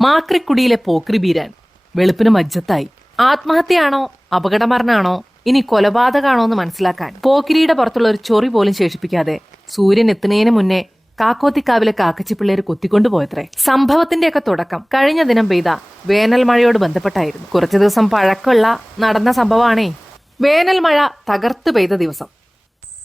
മാക്രിക്കുടിയിലെ പോക്രി ബീരാൻ വെളുപ്പിന് മജ്ജത്തായി. ആത്മഹത്യയാണോ? അപകടമരണാണോ? ഇനി കൊലപാതകമാണോ എന്ന് മനസ്സിലാക്കാൻ. പോക്കിരിയുടെ പുറത്തുള്ള ഒരു ചൊറി പോലും ശേഷിപ്പിക്കാതെ സൂര്യൻ എത്തുന്നതിന് മുന്നേ കാക്കോത്തിക്കാവിലെ കാക്കച്ചി കൊത്തിക്കൊണ്ടുപോയത്രേ. കൊത്തിക്കൊണ്ടു പോയത്രേ സംഭവത്തിന്റെയൊക്കെ തുടക്കം കഴിഞ്ഞ ദിനം പെയ്ത വേനൽ മഴയോട് ബന്ധപ്പെട്ടായിരുന്നു. കുറച്ചു ദിവസം പഴക്കമുള്ള നടന്ന സംഭവമാണേ. വേനൽ മഴ തകർത്ത് പെയ്ത ദിവസം.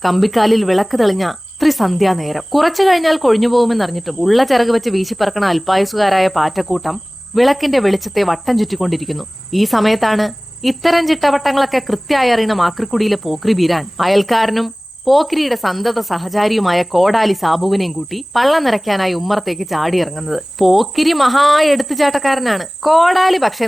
കമ്പിക്കാലിൽ വിളക്ക് തെളിഞ്ഞ ത്രിസന്ധ്യാ നേരം കുറച്ചു കഴിഞ്ഞാൽ കൊഴിഞ്ഞു പോകുമെന്നറിഞ്ഞിട്ടും ഉള്ള ചിറക് വെച്ച് വീശിപ്പറക്കണ അല്പായുസുകാരായ പാറ്റക്കൂട്ടം വിളക്കിന്റെ വെളിച്ചത്തെ വട്ടം ചുറ്റിക്കൊണ്ടിരിക്കുന്നു. ഈ സമയത്താണ് ഇത്തരം ചിട്ടവട്ടങ്ങളൊക്കെ കൃത്യമായി അറിയുന്ന മാക്രിക്കുടിയിലെ പോക്രി ബീരാൻ അയൽക്കാരനും പോക്രിയുടെ സന്തത സഹചാരിയുമായ കോടാലി സാബുവിനെയും കൂട്ടി പള്ളം നിറയ്ക്കാനായി ഉമ്മറത്തേക്ക് ചാടിയിറങ്ങുന്നത് പോക്കിരി മഹാ എടുത്തുചാട്ടക്കാരനാണ്. കോടാലി പക്ഷെ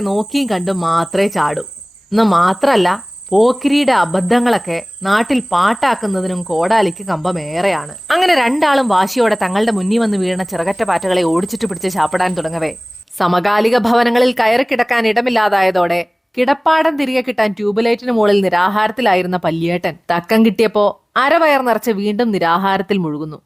നോക്കിയും കണ്ടും മാത്രമേ ചാടൂ. എന്ന് മാത്രല്ല പോക്കിരിയുടെ അബദ്ധങ്ങളൊക്കെ നാട്ടിൽ പാട്ടാക്കുന്നതിനും കോടാലിക്ക് കമ്പമേറെയാണ് അങ്ങനെ രണ്ടാളും വാശിയോടെ തങ്ങളുടെ മുന്നിൽ വന്ന് വീണ ചിറകറ്റ പാറ്റകളെ ഓടിച്ചിട്ട് പിടിച്ച് ചാപ്പിടാൻ തുടങ്ങവേ. സമകാലിക ഭവനങ്ങളിൽ കയറി കിടക്കാൻ ഇടമില്ലാതായതോടെ കിടപ്പാടം തിരികെ കിട്ടാൻ ട്യൂബ്ലൈറ്റിന് മുകളിൽ നിരാഹാരത്തിലായിരുന്ന പല്ലിയേട്ടൻ തക്കം കിട്ടിയപ്പോ അരവയർ നിറച്ച് വീണ്ടും നിരാഹാരത്തിൽ മുഴുകുന്നു.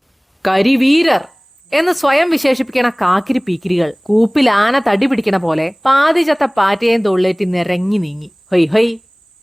കരിവീരർ എന്ന് സ്വയം വിശേഷിപ്പിക്കണ കാക്കിരി പീക്കിരികൾ കൂപ്പിൽ ആന തടി പിടിക്കണ പോലെ പാതിചത്ത പാറ്റയും തൊള്ളേറ്റി നിറങ്ങി നീങ്ങി. ഹൊയ് ഹൊയ്.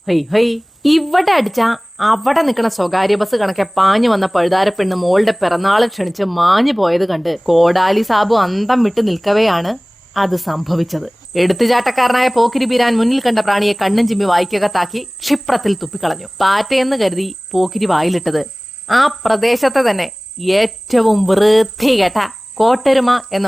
ഹൊയ് ഹൊയ്. ഇവിടെ അടിച്ച അവിടെ നിൽക്കുന്ന സ്വകാര്യ ബസ് കണക്കെ പാഞ്ഞു വന്ന പഴുതാര പെണ്ണ് മോളുടെ പിറന്നാളെ ക്ഷണിച്ച് മാഞ്ഞു പോയത് കണ്ട് കോടാലി സാബു അന്തം വിട്ട് നിൽക്കവെയാണ് അത് സംഭവിച്ചത്. എടുത്തുചാട്ടക്കാരനായ പോക്കിരി ബീരാൻ മുന്നിൽ കണ്ട പ്രാണിയെ കണ്ണും ചിമ്മി വായിക്കകത്താക്കി ക്ഷിപ്രത്തിൽ തുപ്പിക്കളഞ്ഞു. പാറ്റയെന്ന് കരുതി പോക്കിരി വായിലിട്ടത്. ആ പ്രദേശത്തെ തന്നെ ഏറ്റവും വൃത്തി വൃത്തികെട്ട കോട്ടരുമ എന്ന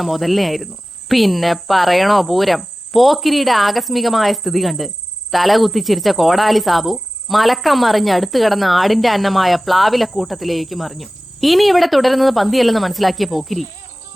മുതലിനെയായിരുന്നു. പിന്നെ പറയണോ പൂരം? പോക്കിരിയുടെ ആകസ്മികമായ സ്ഥിതി കണ്ട് തല ചിരിച്ച കോടാലി സാബു മലക്കം മറിഞ്ഞ് അടുത്ത് കിടന്ന ആടിന്റെ അന്നമായ പ്ലാവില കൂട്ടത്തിലേക്ക് മറിഞ്ഞു. ഇനി ഇവിടെ തുടരുന്നത് പന്തിയല്ലെന്ന് മനസ്സിലാക്കിയ പോക്കിരി.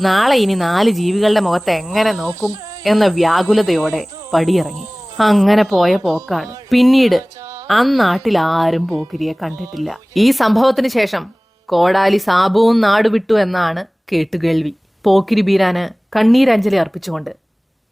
നാളെ ഇനി നാല് ജീവികളുടെ മുഖത്ത് എങ്ങനെ നോക്കും എന്ന വ്യാകുലതയോടെ പടിയിറങ്ങി. അങ്ങനെ പോയ പോക്കാണ്. പിന്നീട് അന്നാട്ടിൽ ആരും പോക്കിരിയെ കണ്ടിട്ടില്ല. ഈ സംഭവത്തിന് ശേഷം കോടാലി സാബുവും നാടുവിട്ടു എന്നാണ് കേട്ടുകേൾവി. പോക്കിരി ബീരാന് കണ്ണീരഞ്ജലി അർപ്പിച്ചുകൊണ്ട്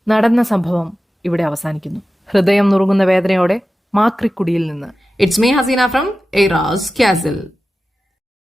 നടന്ന സംഭവം ഇവിടെ അവസാനിക്കുന്നു. ഹൃദയം നുറുങ്ങുന്ന വേദനയോടെ മാക്രിക്കുടിയിൽ നിന്ന് it's me Haseena from Eras Castle.